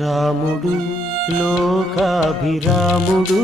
రాముడు లోకాభిరాముడు.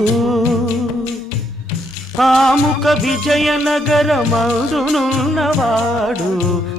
కాముక విజయనగరమౌదునున్నవాడు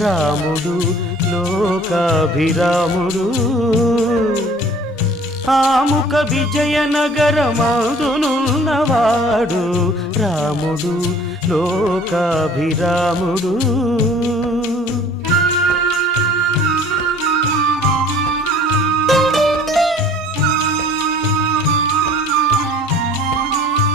రాముడు లోకాభిరాముడు. కాముక విజయనగరమౌదునున్నవాడు రాముడు లోకాభిరాముడు.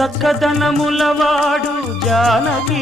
చక్కదనములవాడు జానకీ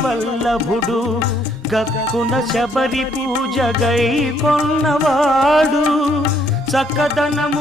వల్లభుడు. గక్కున శబరి పూజ గై కొన్నవాడు. చక్కదనము